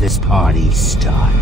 this party started.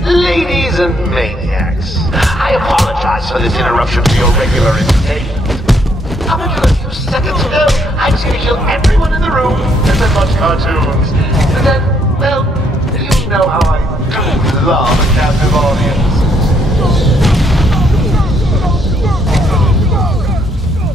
Ladies and maniacs, I apologize for this interruption to your regular entertainment. Up a few seconds ago, I'd to kill everyone in the room and then watch cartoons. And then, well, you know how I do love a captive audience.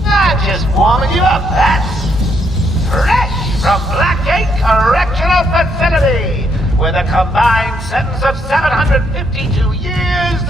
I'm just warming you up, that's from Blackgate Correctional Facility with a combined sentence of 752 years.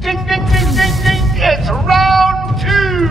Ding, ding, ding, ding, ding. It's round two.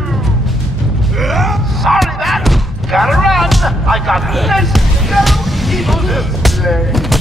Sorry, that. Gotta run. I got nice young people to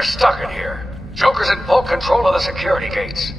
We're stuck in here. Joker's in full control of the security gates.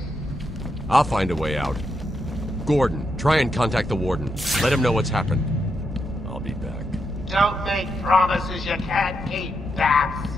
I'll find a way out. Gordon, try and contact the warden. Let him know what's happened. I'll be back. Don't make promises you can't keep, Bats.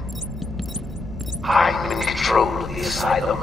I'm in control of the asylum.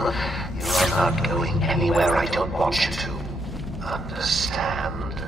You are not going anywhere I don't want you to. Understand?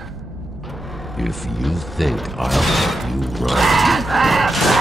If you think I'll let you run...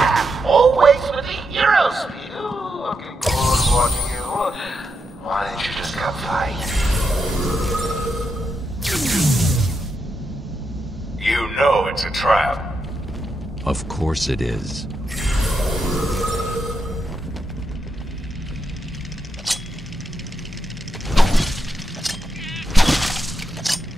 Of course it is.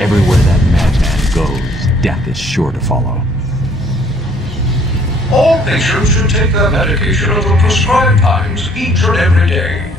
Everywhere that madman goes, death is sure to follow. All patients should take their medication at the prescribed times each and every day.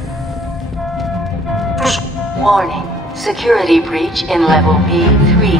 Pres- Warning. Security breach in level B3.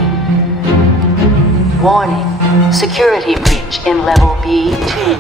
Warning. Security breach in level B2.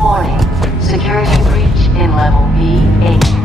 Warning. Security breach in level B8.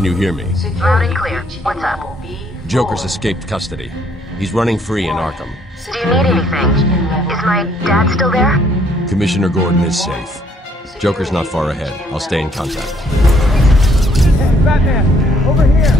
Can you hear me? Loud and clear. What's up? Joker's escaped custody. He's running free in Arkham. Do you need anything? Is my dad still there? Commissioner Gordon is safe. Joker's not far ahead. I'll stay in contact. Batman, over here.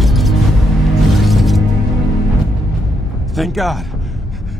Thank God.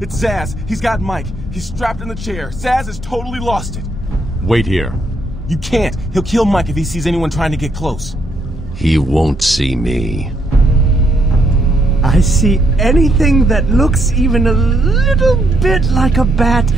It's Zsasz. He's got Mike. He's strapped in the chair. Zsasz has totally lost it. Wait here. You can't. He'll kill Mike if he sees anyone trying to get close. He won't see me. I see anything that looks even a little bit like a bat,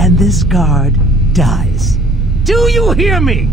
and this guard dies. Do you hear me?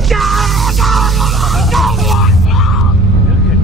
Look at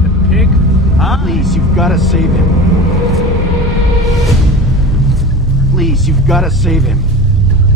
the pig. Please, you've got to save him. Please, you've got to save him.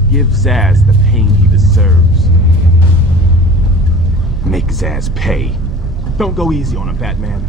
Give Zsasz the pain he deserves. Make Zsasz pay. Don't go easy on him, Batman.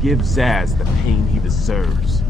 Give Zsasz the pain he deserves.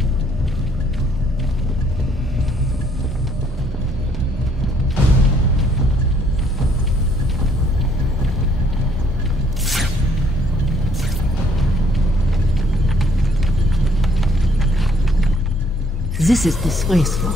This is disgraceful.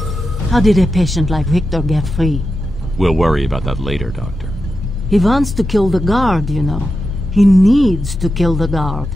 How did a patient like Victor get free? We'll worry about that later, Doctor. He wants to kill the guard, you know. He needs to kill the guard.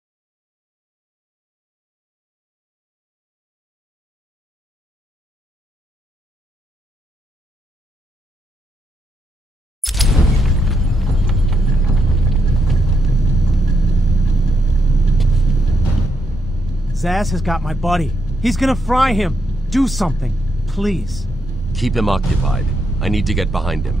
Zsasz has got my buddy. He's gonna fry him. Do something, please. Keep him occupied. I need to get behind him.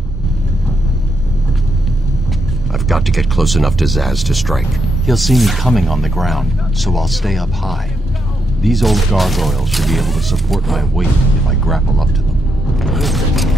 I've got to get close enough to Zsasz to strike. He'll see me coming on the ground, so I'll stay up high. These old gargoyles should be able to support my weight if I grapple up to them.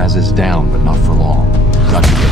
Zsasz is down, but not for long. Got to get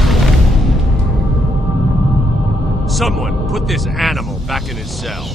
Someone put this animal back in his cell.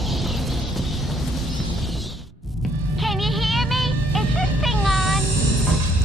Can you hear me? Is this thing on?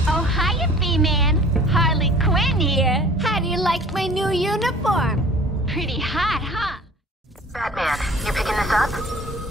Oh, hiya, B-Man. Harley Quinn here. How do you like my new uniform? Pretty hot, huh? Batman, you picking this up?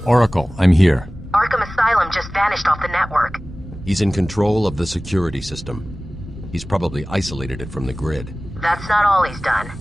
Oracle, I'm here. Arkham Asylum just vanished off the network. He's in control of the security system. He's probably isolated it from the grid. That's not all he's done.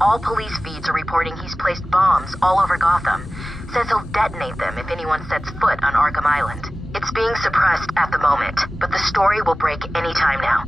All police feeds are reporting he's placed bombs all over Gotham. Says he'll detonate them if anyone sets foot on Arkham Island. It's being suppressed at the moment, but the story will break any time now.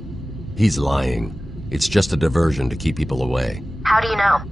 He's lying. It's just a diversion to keep people away. How do you know?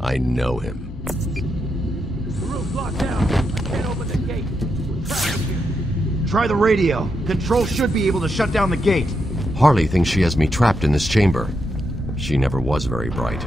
I know him. Can't open the gate. Try the radio. Control should be able to shut down the gate. Harley thinks she has me trapped in this chamber. She never was very bright.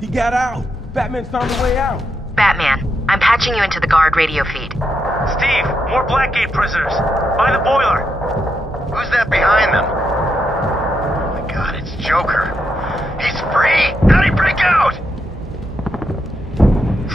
He got out. Batman's found a way out. Batman, I'm patching you into the guard radio feed. Steve, more Blackgate prisoners. By the boiler. Who's that behind them? Oh my god, it's Joker. He's free! How'd he break out?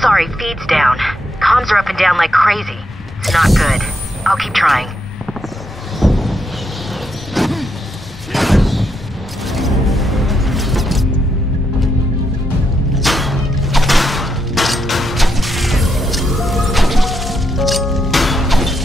Sorry, feed's down. Comms are up and down like crazy. It's not good. I'll keep trying.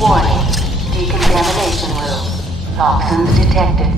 Warning. Decontamination room. Toxins detected.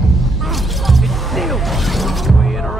Way in or.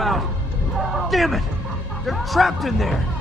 Damn it! They're trapped in there!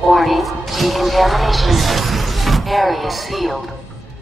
Warning. Decontamination. Area sealed.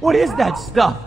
What is that stuff?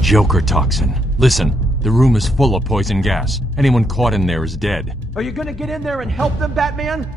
Joker toxin. Listen, the room is full of poison gas. Anyone caught in there is dead. Are you gonna get in there and help them, Batman?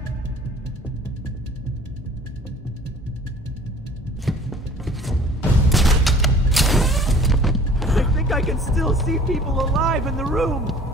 I think I can still see people alive in the room.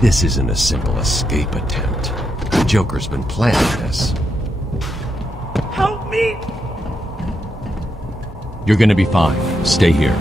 This isn't a simple escape attempt. The Joker's been planning this. Help me! You're gonna be fine. Stay here.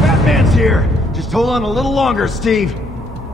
Batman's here. Just hold on a little longer, Steve.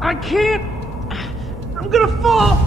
I can't! I'm gonna fall!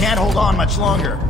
Can't hold on much longer.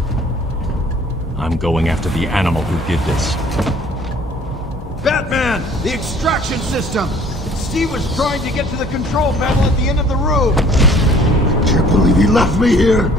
I'm going after the animal who did this. Batman! The extraction system! Steve was trying to get to the control panel at the end of the room. I can't believe he left me here.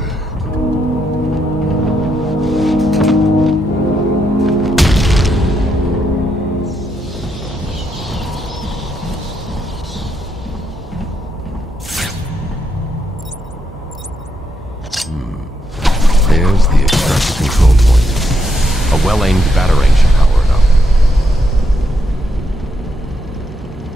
A well-aimed Batarang should power it up.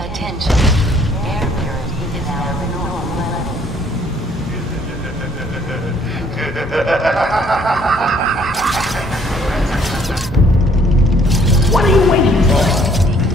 Attention. Air purity is now at normal level. What are you waiting for?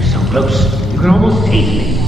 So close, you can almost taste me.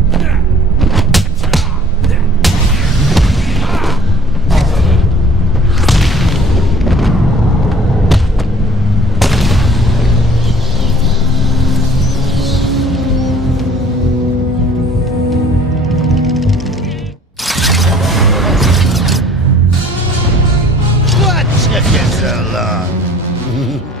What uh, took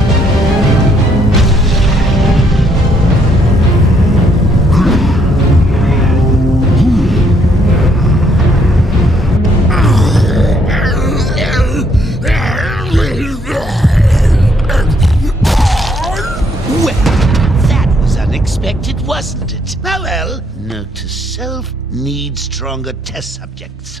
stronger test subjects.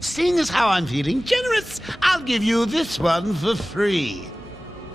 Seeing as how I'm feeling generous, I'll give you this one for free.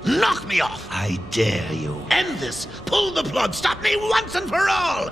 Knock me off, I dare you. End this. Pull the plug. Stop me once and for all.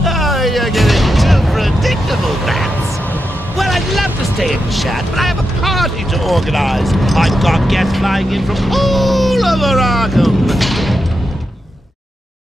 oh, you're getting too predictable, Bats. Well, I'd love to stay and chat, but I have a party to organize. I've got guests flying in from all over Arkham.